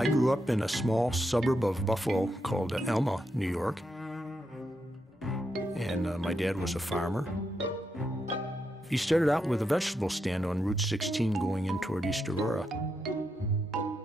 I grew up in a small suburb of Buffalo called Elma, New York. And uh, my dad was a farmer. He started out with a vegetable stand on Route 16 going in toward East Aurora.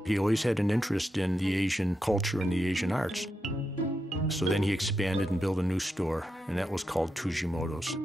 He always had an interest in the Asian culture and the Asian arts. So then he expanded and built a new store, and that was called Tsujimoto's.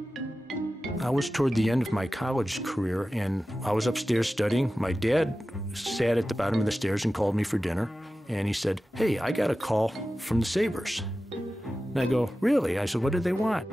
I was toward the end of my college career, and I was upstairs studying. My dad sat at the bottom of the stairs and called me for dinner, and he said, Hey, I got a call from the Sabres. And I go, Really? I said, What did they want?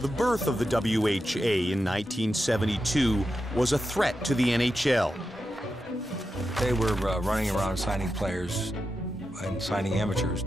The birth of the WHA in 1972 was a threat to the NHL. They were uh, running around signing players and signing amateurs.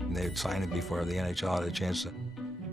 And they would sign it before the NHL had a chance to.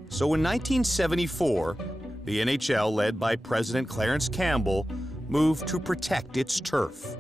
So in 1974, the NHL, led by President Clarence Campbell, moved to protect its turf.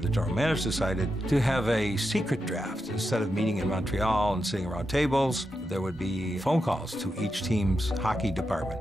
The general manager decided to have a secret draft. Instead of meeting in Montreal and sitting around tables, there would be phone calls to each team's hockey department.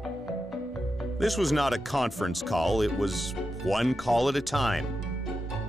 This was not a conference call, it was one call at a time.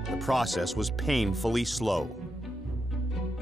The process was painfully slow.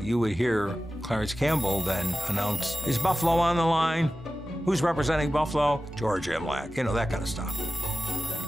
You would hear Clarence Campbell then announce, is Buffalo on the line? Who's representing Buffalo? George Imlach, you know, that kind of stuff.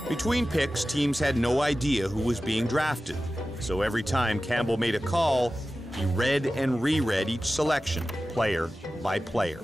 Between picks, teams had no idea who was being drafted. So every time Campbell made a call, he read and reread each selection, player by player.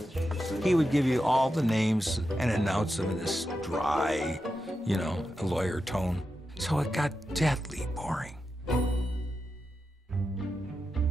He would give you all the names and announce them in this dry, you know, lawyer tone. So it got deadly boring.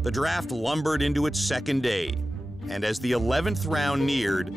The draft lumbered into its second day, and as the 11th round neared,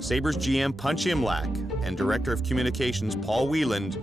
Sabres GM Punch Imlach and Director of Communications Paul Wieland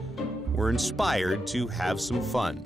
were inspired to have some fun.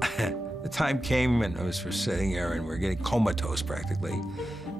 the time came and I was for sitting there and we are getting comatose practically.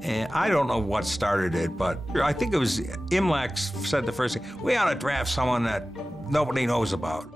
And I don't know what started it, but I think it was Imlach said the first thing, we ought to draft someone that nobody knows about.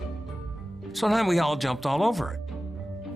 So then we all jumped all over it,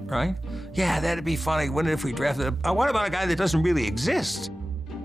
right? Yeah, that'd be funny. Wouldn't it if we drafted, a, uh, what about a guy that doesn't really exist?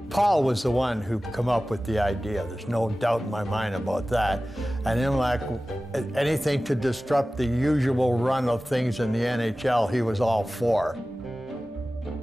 Paul was the one who come up with the idea. There's no doubt in my mind about that. And Imlach, anything to disrupt the usual run of things in the NHL, he was all for.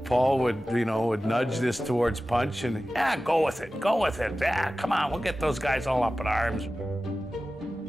Paul would, you know, would nudge this towards Punch and, yeah, go with it, go with it. Yeah, come on, we'll get those guys all up in arms.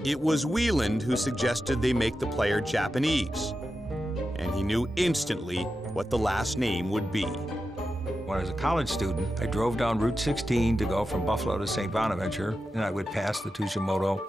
It was Wieland who suggested they make the player Japanese. And he knew instantly what the last name would be. When I was a college student, I drove down Route 16 to go from Buffalo to St. Bonaventure, and I would pass the Tsujimoto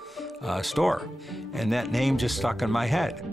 uh, store. And that name just stuck in my head.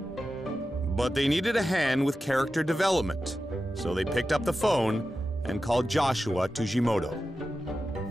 But they needed a hand with character development, so they picked up the phone and called Joshua Tsujimoto.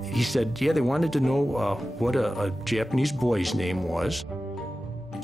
He said, yeah, they wanted to know uh, what a, a, Japanese boy's name was.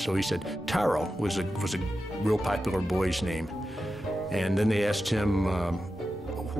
So he said, Taro was a, was a real popular boy's name. And then they asked him, um,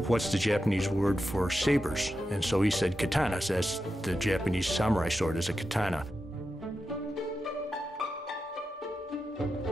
what's the Japanese word for sabers? And so he said katana. That's the Japanese samurai sword is a katana.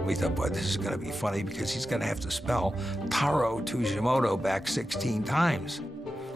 We thought, boy, this is going to be funny because he's going to have to spell Taro Tsujimoto back 16 times.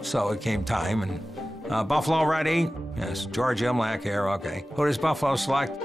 So it came time, and uh, Buffalo ready? Yes, George Imlach here, okay. Who does Buffalo select?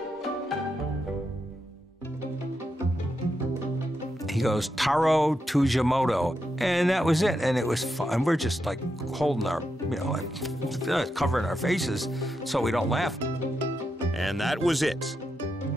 He goes, Taro Tsujimoto. And that was it. And it was fun. We're just like holding our, you know, like uh, covering our faces so we don't laugh. And that was it.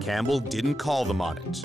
Campbell didn't call them on it.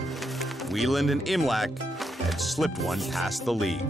Wieland and Imlach had slipped one past the league.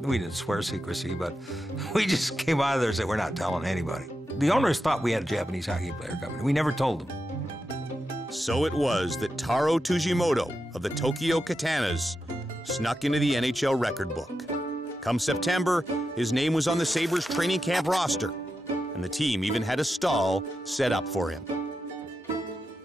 We didn't swear secrecy, but we just came out of there and said, we're not telling anybody. The owners thought we had a Japanese hockey player coming. We never told them. So it was that Taro Tsujimoto of the Tokyo Katanas snuck into the NHL record book. Come September, his name was on the Sabres training camp roster, and the team even had a stall set up for him.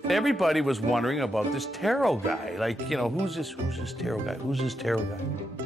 Everybody was wondering about this Taro guy. Like, you know, who's this who's this Taro guy? Who's this Taro guy?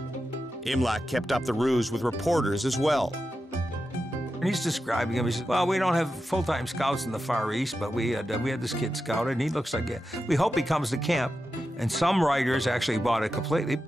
Imlach kept up the ruse with reporters as well. And he's describing him. He says, "Well, we don't have full-time scouts in the Far East, but we had uh, we had this kid scouted, and he looks like it. We hope he comes to camp." And some writers actually bought it completely.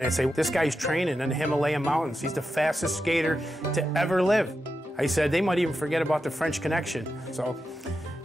And say, "This guy's training in the Himalayan mountains. He's the fastest skater to ever live." I said, "They might even forget about the French Connection." So,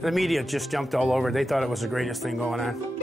The media just jumped all over. They thought it was the greatest thing going on.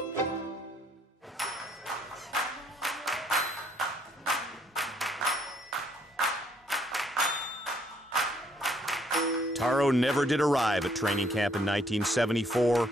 Taro never did arrive at training camp in 1974,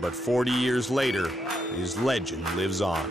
but 40 years later, his legend lives on.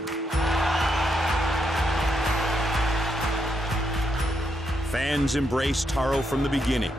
Fans embraced Taro from the beginning,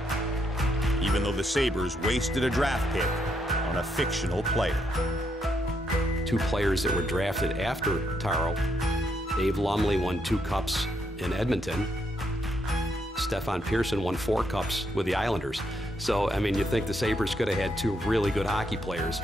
even though the Sabres wasted a draft pick on a fictional player. Two players that were drafted after Taro. Dave Lumley won two cups in Edmonton. Stefan Persson won four cups with the Islanders. So, I mean, you think the Sabres could have had two really good hockey players.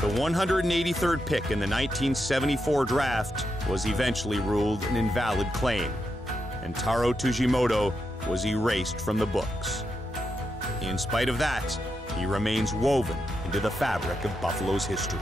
The 183rd pick in the 1974 draft was eventually ruled an invalid claim, and Taro Tsujimoto was erased from the books. In spite of that, he remains woven into the fabric of Buffalo's history.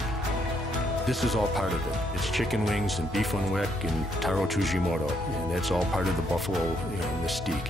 This is all part of it. It's chicken wings and beef on weck and Taro Tsujimoto, and it's all part of the Buffalo you know, mystique.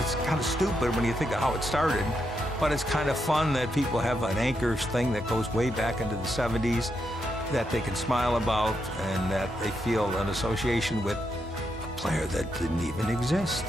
It's kind of stupid when you think of how it started, but it's kind of fun that people have an anchors thing that goes way back into the 70s that they can smile about and that they feel an association with a player that didn't even exist.